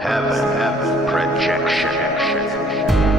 Heaven, heaven, projection.